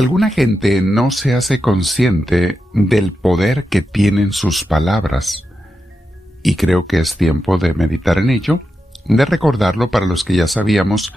Alguna gente no se hace consciente del poder que tienen sus palabras, y creo que es tiempo de meditar en ello, de recordarlo para los que ya sabíamos,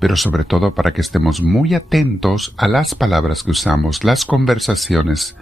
pero sobre todo para que estemos muy atentos a las palabras que usamos, las conversaciones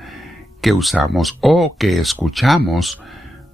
que usamos o que escuchamos,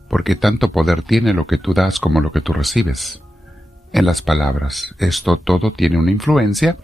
porque tanto poder tiene lo que tú das como lo que tú recibes. En las palabras, esto todo tiene una influencia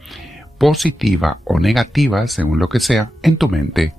positiva o negativa, según lo que sea, en tu mente,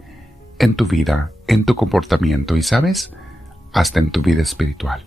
en tu vida, en tu comportamiento y, ¿sabes? Hasta en tu vida espiritual.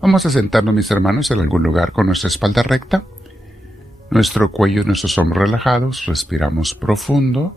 Vamos a sentarnos, mis hermanos, en algún lugar con nuestra espalda recta, nuestro cuello y nuestros hombros relajados, respiramos profundo,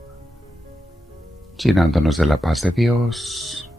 llenándonos de la paz de Dios.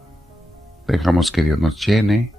Dejamos que Dios nos llene.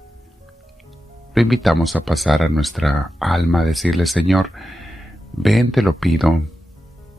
Lo invitamos a pasar a nuestra alma, a decirle, Señor, ven, te lo pido,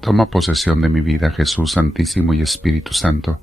toma posesión de mi vida, Jesús Santísimo y Espíritu Santo,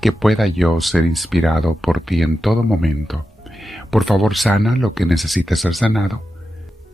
que pueda yo ser inspirado por ti en todo momento por favor, sana lo que necesite ser sanado.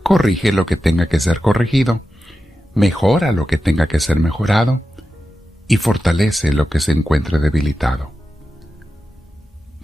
Corrige lo que tenga que ser corregido. Mejora lo que tenga que ser mejorado. Y fortalece lo que se encuentre debilitado.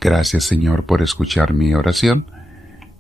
Gracias Señor por escuchar mi oración.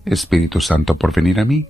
Espíritu Santo por venir a mí.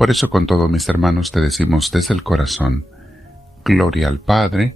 Por eso con todos mis hermanos te decimos desde el corazón, Gloria al Padre,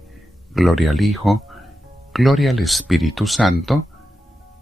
Gloria al Hijo, Gloria al Espíritu Santo,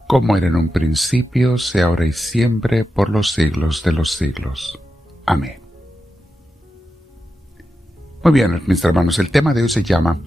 como era en un principio, sea ahora y siempre, por los siglos de los siglos. Amén. Muy bien, mis hermanos, el tema de hoy se llama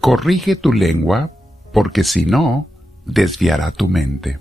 Corrige tu lengua, porque si no, desviará tu mente.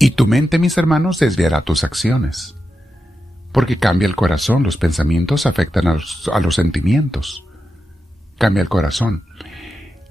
Y tu mente, mis hermanos, desviará tus acciones. Porque cambia el corazón, los pensamientos afectan a los, sentimientos. Cambia el corazón.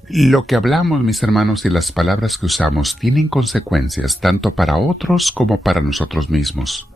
Lo que hablamos, mis hermanos, y las palabras que usamos tienen consecuencias tanto para otros como para nosotros mismos.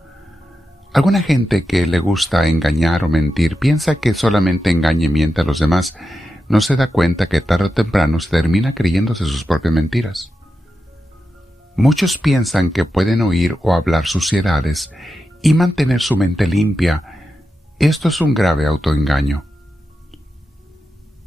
Alguna gente que le gusta engañar o mentir piensa que solamente engaña y miente a los demás, no se da cuenta que tarde o temprano se termina creyéndose sus propias mentiras. Muchos piensan que pueden oír o hablar suciedades y mantener su mente limpia. Esto es un grave autoengaño.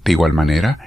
De igual manera,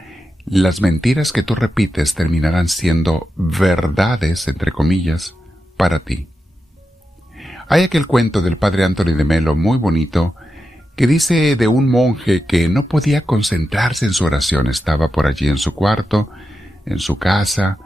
las mentiras que tú repites terminarán siendo verdades, entre comillas, para ti. Hay aquel cuento del padre Anthony de Melo muy bonito que dice de un monje que no podía concentrarse en su oración. Estaba por allí en su cuarto, en su casa,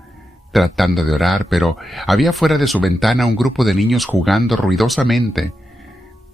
tratando de orar, pero había fuera de su ventana un grupo de niños jugando ruidosamente.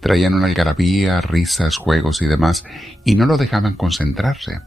Traían una algarabía, risas, juegos y demás, y no lo dejaban concentrarse.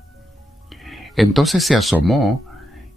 Entonces se asomó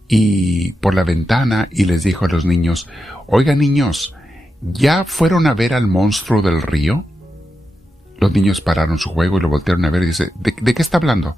y por la ventana y les dijo a los niños, Oiga niños, ¿ya fueron a ver al monstruo del río? Los niños pararon su juego y lo voltearon a ver y dice, ¿de, qué está hablando?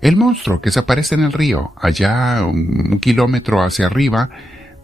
El monstruo que se aparece en el río, allá un, kilómetro hacia arriba,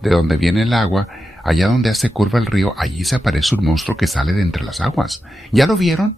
de donde viene el agua, allá donde hace curva el río, allí se aparece un monstruo que sale de entre las aguas. ¿Ya lo vieron?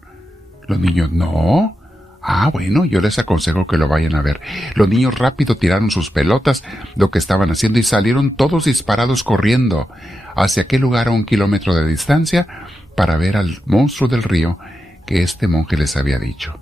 Los niños, no. Ah, bueno, yo les aconsejo que lo vayan a ver. Los niños rápido tiraron sus pelotas, lo que estaban haciendo, y salieron todos disparados corriendo hacia aquel lugar a un kilómetro de distancia para ver al monstruo del río que este monje les había dicho.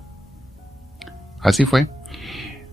Así fue.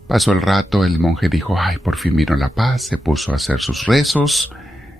Pasó el rato, el monje dijo, ay, por fin vino la paz, se puso a hacer sus rezos,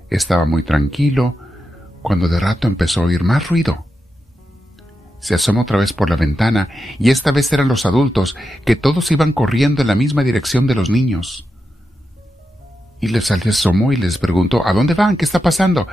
estaba muy tranquilo, cuando de rato empezó a oír más ruido se asomó otra vez por la ventana, y esta vez eran los adultos, que todos iban corriendo en la misma dirección de los niños. Y les asomó y les preguntó, ¿a dónde van? ¿Qué está pasando?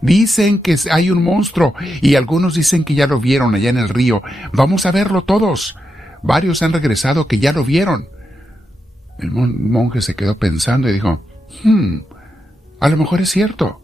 Dicen que hay un monstruo, y algunos dicen que ya lo vieron allá en el río. Vamos a verlo todos. Varios han regresado que ya lo vieron. El monje se quedó pensando y dijo, hmm, a lo mejor es cierto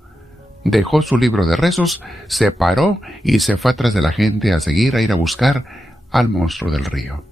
dejó su libro de rezos, se paró y se fue atrás de la gente a seguir a ir a buscar al monstruo del río.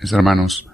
Mis hermanos,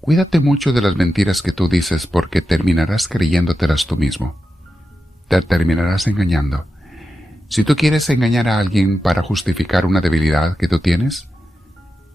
cuídate mucho de las mentiras que tú dices porque terminarás creyéndotelas tú mismo. Te terminarás engañando. Si tú quieres engañar a alguien para justificar una debilidad que tú tienes,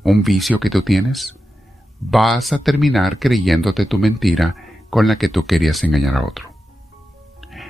un vicio que tú tienes, vas a terminar creyéndote tu mentira con la que tú querías engañar a otro.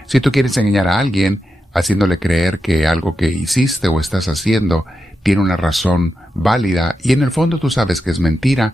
Si tú quieres engañar a alguien, haciéndole creer que algo que hiciste o estás haciendo tiene una razón válida y en el fondo tú sabes que es mentira,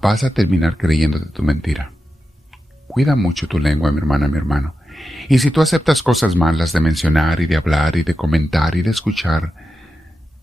vas a terminar creyéndote tu mentira. Cuida mucho tu lengua, mi hermana, mi hermano. Y si tú aceptas cosas malas de mencionar y de hablar y de comentar y de escuchar,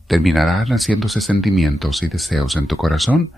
terminarán haciéndose sentimientos y deseos en tu corazón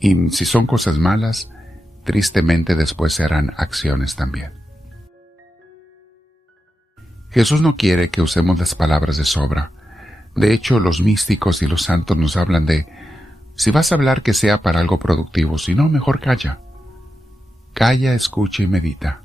y si son cosas malas, tristemente después se harán acciones también. Jesús no quiere que usemos las palabras de sobra. De hecho, los místicos y los santos nos hablan de, si vas a hablar que sea para algo productivo, si no, mejor calla. Calla, escucha y medita.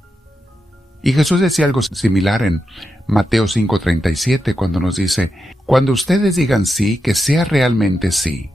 Y Jesús decía algo similar en Mateo 5:37 cuando nos dice, cuando ustedes digan sí, que sea realmente sí.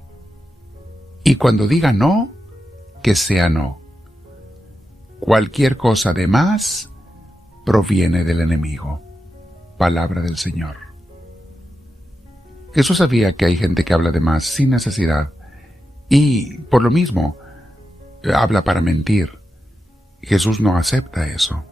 Y cuando digan no, que sea no. Cualquier cosa de más proviene del enemigo. Palabra del Señor. Jesús sabía que hay gente que habla de más sin necesidad y, por lo mismo, habla para mentir. Jesús no acepta eso.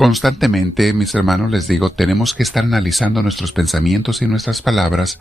Constantemente, mis hermanos, les digo, tenemos que estar analizando nuestros pensamientos y nuestras palabras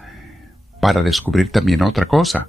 para descubrir también otra cosa.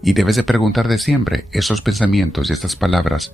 Y debes de preguntar de siempre, ¿esos pensamientos y estas palabras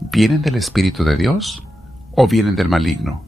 vienen del Espíritu de Dios o vienen del maligno?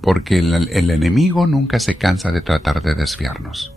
Porque el, enemigo nunca se cansa de tratar de desviarnos.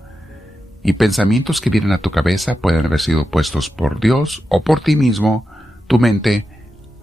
Y pensamientos que vienen a tu cabeza pueden haber sido puestos por Dios o por ti mismo, tu mente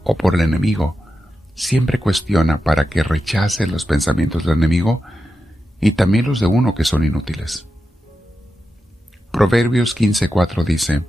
o por el enemigo siempre cuestiona para que rechace los pensamientos del enemigo y también los de uno que son inútiles. Proverbios 15:4 dice,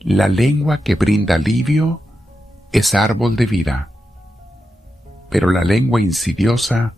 La lengua que brinda alivio es árbol de vida, pero la lengua insidiosa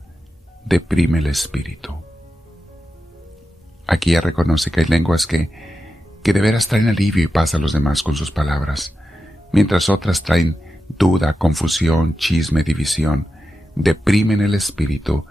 deprime el espíritu. Aquí ya reconoce que hay lenguas que, que de veras traen alivio y paz a los demás con sus palabras, mientras otras traen duda, confusión, chisme, división, deprimen el espíritu,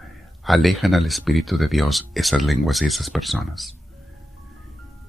alejan al espíritu de Dios esas lenguas y esas personas.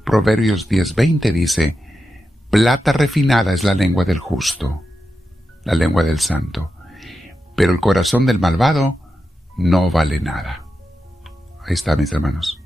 Proverbios 10:20 dice, Plata refinada es la lengua del justo, la lengua del santo, pero el corazón del malvado no vale nada. Ahí está, mis hermanos.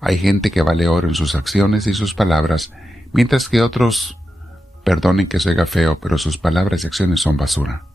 Hay gente que vale oro en sus acciones y sus palabras, mientras que otros Perdonen que se oiga feo, pero sus palabras y acciones son basura.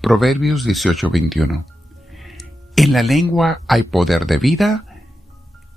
Proverbios 18:21 En la lengua hay poder de vida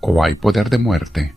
o hay poder de muerte.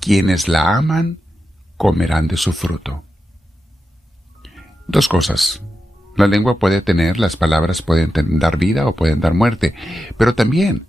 Quienes la aman comerán de su fruto. Dos cosas. La lengua puede tener, las palabras pueden dar vida o pueden dar muerte, pero también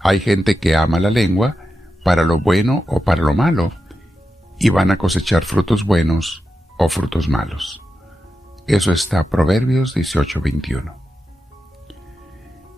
hay gente que ama la lengua para lo bueno o para lo malo, y van a cosechar frutos buenos o frutos malos. Eso está Proverbios 18:21.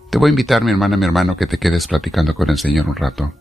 Te voy a invitar, mi hermana, mi hermano, que te quedes platicando con el Señor un rato.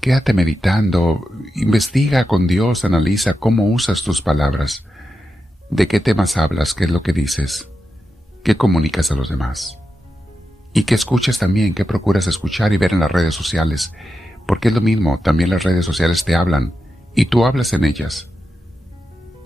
Quédate meditando, investiga con Dios, analiza cómo usas tus palabras, de qué temas hablas, qué es lo que dices, qué comunicas a los demás. Y que escuches también, qué procuras escuchar y ver en las redes sociales, porque es lo mismo, también las redes sociales te hablan y tú hablas en ellas.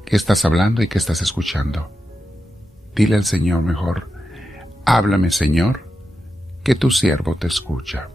¿Qué estás hablando y qué estás escuchando? Dile al Señor mejor, háblame Señor, que tu siervo te escucha.